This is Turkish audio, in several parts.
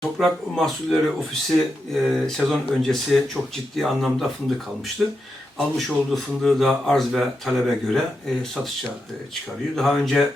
Toprak Mahsulleri Ofisi e, sezon öncesi çok ciddi anlamda fındık almıştı. Almış olduğu fındığı da arz ve talebe göre e, satışa e, çıkarıyor. Daha önce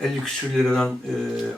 50 küsür liradan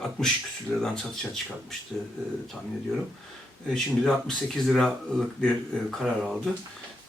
e, 60 küsür liradan satışa çıkartmıştı e, tahmin ediyorum. E, şimdi de 68 liralık bir e, karar aldı.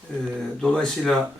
E, dolayısıyla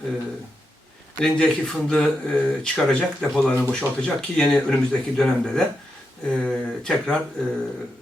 e, elindeki fındığı e, çıkaracak, depolarını boşaltacak ki yeni önümüzdeki dönemde de e, tekrar e,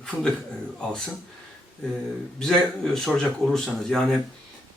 fındık e, alsın. E, bize e, soracak olursanız yani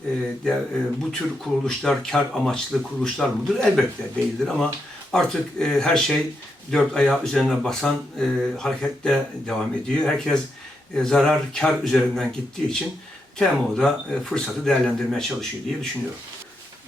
e, de, e, bu tür kuruluşlar kar amaçlı kuruluşlar mıdır? Elbette değildir ama artık e, her şey dört ayağı üzerine basan e, harekette devam ediyor. Herkes e, zarar kar üzerinden gittiği için TMO'da e, fırsatı değerlendirmeye çalışıyor diye düşünüyorum.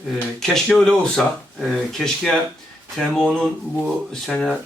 E, keşke öyle olsa, e, keşke TMO'nun bu sene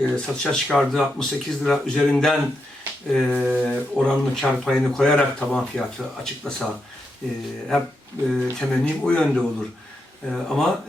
e, satışa çıkardığı 68 lira üzerinden e, oranlı kar payını koyarak taban fiyatı açıklasa e, hep e, temennim o yönde olur. E, ama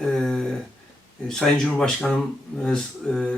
Sayın Cumhurbaşkanımız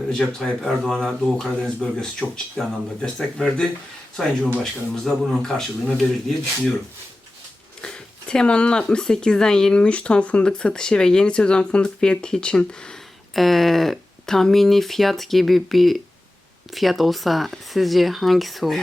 Recep Tayyip Erdoğan'a Doğu Karadeniz bölgesi çok ciddi anlamda destek verdi. Sayın Cumhurbaşkanımız da bunun karşılığını verir diye düşünüyorum. Temo'nun 68'den 23 ton fındık satışı ve yeni sezon fındık fiyatı için e, tahmini fiyat gibi bir fiyat olsa sizce hangisi olur?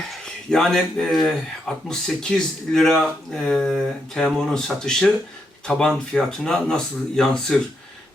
Yani e, 68 lira e, TMO'nun satışı taban fiyatına nasıl yansır,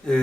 e,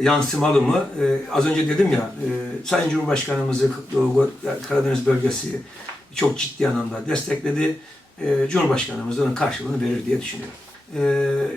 yansımalı mı? E, az önce dedim ya, e, Sayın Cumhurbaşkanımızı Doğu Karadeniz bölgesi çok ciddi anlamda destekledi. E, Cumhurbaşkanımız onun karşılığını verir diye düşünüyorum. E,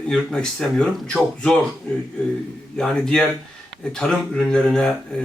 yürütmek istemiyorum. Çok zor, e, e, yani diğer e, tarım ürünlerine e,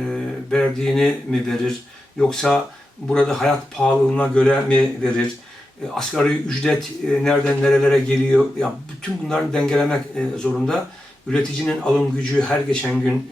verdiğini mi verir? Yoksa burada hayat pahalılığına göre mi verir? E, asgari ücret nereden nerelere geliyor? Ya bütün bunları dengelemek zorunda. Üreticinin alım gücü her geçen gün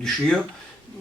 düşüyor.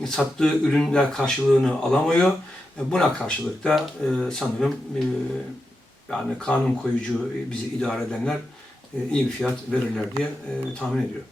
Sattığı ürünler karşılığını alamıyor. Buna karşılık da sanırım yani kanun koyucu bizi idare edenler iyi bir fiyat verirler diye tahmin ediyorum.